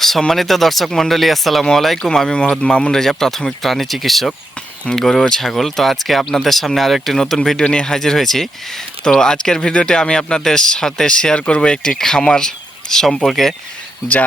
সম্মানিত দর্শক মণ্ডলী, আসসালামু আলাইকুম। আমি মোহাম্মদ মামুন রেজা, প্রাথমিক প্রাণী চিকিৎসক, গরু ও ছাগল। তো আজকে আপনাদের সামনে আরও একটি নতুন ভিডিও নিয়ে হাজির হয়েছি। তো আজকের ভিডিওতে আমি আপনাদের সাথে শেয়ার করব একটি খামার সম্পর্কে, যা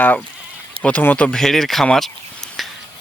প্রথমত ভেড়ির খামার।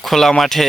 খোলা মাঠে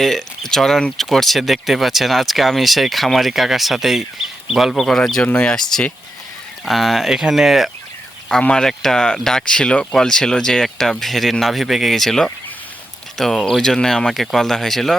চরণ করছে, দেখতে পাচ্ছেন। আজকে আমি সেই খামারি কাকার সাথেই গল্প করার জন্যই আসছি। এখানে আমার একটা ডাক ছিল কল ছিল যে একটা ভেড়ির নাভি পেকে গেছিল। তো ওই জন্য আমাকে কল দেওয়া হয়েছিল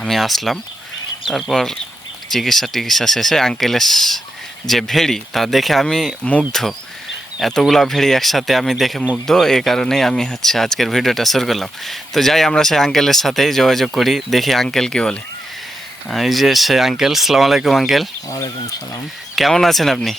আমি আসলাম। তারপর চিকিৎসা টিকিৎসা শেষে আঙ্কেলের যে ভেড়ি তা দেখে আমি মুগ্ধ। এতগুলা ভেড়ি একসাথে আমি দেখে মুগ্ধ এই কারণেই আমি হচ্ছে আজকের ভিডিওটা শুরু করলাম। তো যাই আমরা সেই আঙ্কেলের সাথেই যোগাযোগ করি দেখি আঙ্কেল কি বলে। এই যে সে আঙ্কেল সালাম আলাইকুম আঙ্কেল ওয়ালাইকুম সালাম। কেমন আছেন আপনি?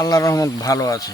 আল্লাহ রহমত ভালো আছে।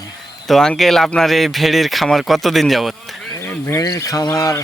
তো আঙ্কেল আপনার এই ভেড়ির খামার কতদিন যাবত এই ভেড়ির খামার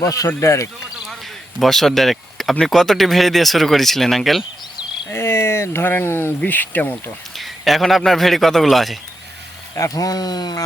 বছর ডাইরেক্ট বছর ডাইরেক্ট আপনি কতটি ভেড়ি দিয়ে শুরু করেছিলেন আঙ্কেল? এ ধরেন বিশটা মতো। এখন আপনার ভেড়ি কতগুলো আছে? এখন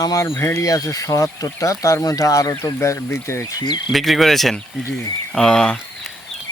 আমার ভেড়ি আছে সত্তরটা তার মধ্যে আরও তো বে- বেচেছি বিক্রি করেছেন? জি। ও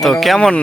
তো কেমন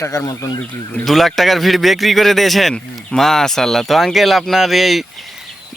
টাকার মতন বিক্রি করি দু লাখ টাকার ভিড় বিক্রি করে দিয়েছেন? মাশাল্লাহ তো আঙ্কেল আপনার এই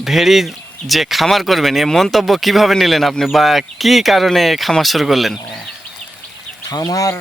ভেড়ি যে খামার করবেন এই মন্তব্য কীভাবে নিলেন আপনি বা কি কারণে খামার শুরু করলেন? খামার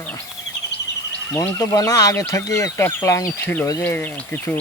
মন্তব্য না আগে থেকে একটা প্ল্যান ছিল যে কিছু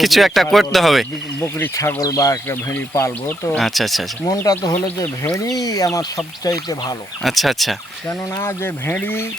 কিছু একটা করতে হবে। বকরি ছাগল বা একটা ভেড়ি পালবো তো আচ্ছা আচ্ছা আচ্ছা। মনটা তো হলো যে ভেড়ি আমার সবচাইতে ভালো। আচ্ছা আচ্ছা। কেননা যে ভেড়ি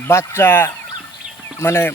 বাচ্চা মানে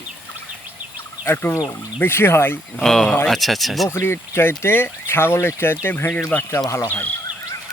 একটু বেশি হয় ও, আচ্ছা, আচ্ছা, আচ্ছা। বকরির চাইতে ছাগলের চাইতে ভেড়ির বাচ্চা ভালো হয়।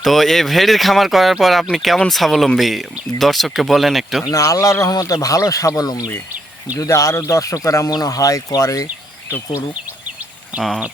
তো এই ভেড়ির খামার করার পর আপনি কেমন স্বাবলম্বী? দর্শককে বলেন একটু। না আল্লাহর রহমতে ভালো স্বাবলম্বী। যদি আরও দর্শকেরা মনে হয় করে তো করুক।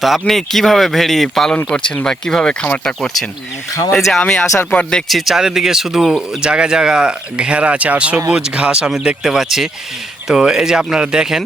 তো আপনি কীভাবে ভেড়ি পালন করছেন বা কীভাবে খামারটা করছেন? এই যে আমি আসার পর দেখছি চারিদিকে শুধু জায়গা জায়গা ঘেরা আছে আর সবুজ ঘাস আমি দেখতে পাচ্ছি। তো এই যে আপনারা দেখেন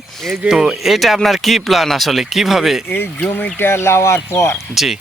তো এটা আপনার কি প্ল্যান আসলে? কীভাবে? এই জমিটা লাওয়ার পর জি।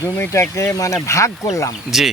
জমিটাকে মানে ভাগ করলাম। জি।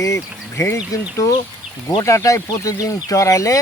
এই ভেড়ি কিন্তু গোটাটাই প্রতিদিন চড়ালে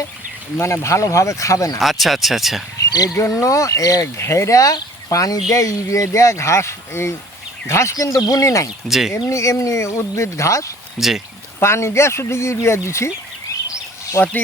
মানে ভালোভাবে খাবে না। আচ্ছা আচ্ছা আচ্ছা। এই জন্য এ ঘেরা পানি দেয় ইউরিয়া দেয় ঘাস এই ঘাস কিন্তু বুনি নাই। এমনি এমনি উদ্ভিদ ঘাস। জি। পানি দিয়ে শুধু ইউরিয়া দিছি। অতি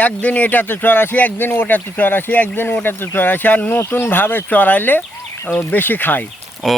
একদিন এটাতে চড়াছি একদিন ওটাতে চড়াছি একদিন ওটাতে চড়াছি আর নতুনভাবে চড়াইলে ও, বেশি খাই ও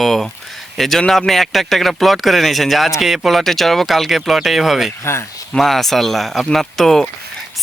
এর জন্য আপনি একটা একটা করে প্লট করে নিয়েছেন যে আজকে এই প্লটে চড়াবো কালকে প্লটে এভাবে হ্যাঁ। মাশাল্লাহ আপনার তো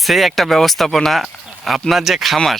সেই একটা ব্যবস্থাপনা আপনার যে খামার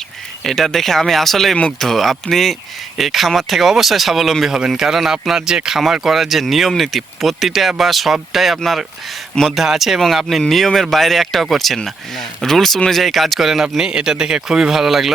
এটা দেখে আমি আসলেই মুগ্ধ। আপনি এই খামার থেকে অবশ্যই স্বাবলম্বী হবেন কারণ আপনার যে খামার করার যে নিয়ম নীতি প্রতিটা বা সবটাই আপনার মধ্যে আছে এবং আপনি নিয়মের বাইরে একটাও করছেন না। রুলস অনুযায়ী কাজ করেন আপনি এটা দেখে খুবই ভালো লাগল।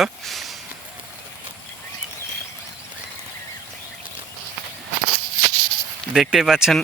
দেখতেই পাচ্ছেন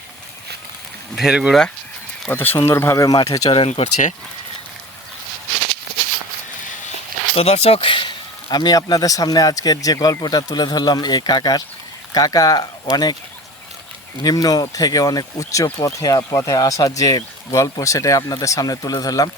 ভেড়গুড়া কত সুন্দরভাবে মাঠে চরণ করছে। তো দর্শক, আমি আপনাদের সামনে আজকের যে গল্পটা তুলে ধরলাম এই কাকার, কাকা অনেক নিম্ন থেকে অনেক উচ্চ পথে পথে আসার যে গল্প সেটাই আপনাদের সামনে তুলে ধরলাম।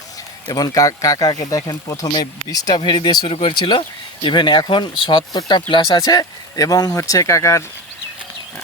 এবং কাকাকে দেখেন প্রথমে বিশটা ভেড়ি দিয়ে শুরু করেছিল ইভেন এখন সত্তরটা প্লাস আছে, এবং হচ্ছে কাকার,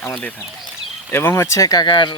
আমাদের এখানে। এবং হচ্ছে কাকার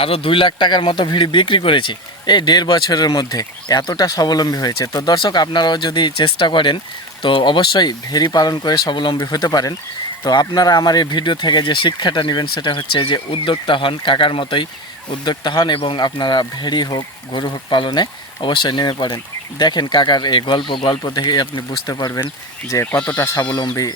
আরও দুই লাখ টাকার মতো ভিড়ি বিক্রি করেছি এই দেড় বছরের মধ্যে। এতটা স্বাবলম্বী হয়েছে। তো দর্শক, আপনারাও যদি চেষ্টা করেন, তো অবশ্যই ভেড়ি পালন করে স্বাবলম্বী হতে পারেন। তো আপনারা আমার এই ভিডিও থেকে যে শিক্ষাটা নেবেন, সেটা হচ্ছে যে উদ্যোক্তা হন, কাকার মতোই উদ্যোক্তা হন এবং আপনারা ভেড়ি হোক, গরু হোক পালনে অবশ্যই নেমে পড়েন। দেখেন কাকার এই গল্প গল্প থেকে আপনি বুঝতে পারবেন যে কতটা স্বাবলম্বী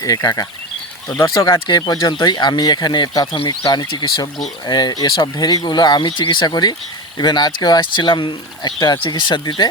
এ কাকা। তো দর্শক, আজকে এ পর্যন্তই। আমি এখানে প্রাথমিক প্রাণী চিকিৎসক এসব ভেরিগুলো আমি চিকিৎসা করি। ইভেন আজকেও আসছিলাম একটা চিকিৎসা দিতে।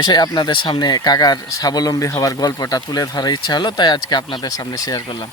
এসে আপনাদের সামনে কাকার স্বাবলম্বী হওয়ার গল্পটা তুলে ধরার ইচ্ছা হলো, তাই আজকে আপনাদের সামনে শেয়ার করলাম।